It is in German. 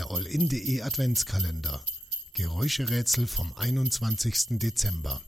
Der All-In.de Adventskalender. Geräuscherätsel vom 21. Dezember.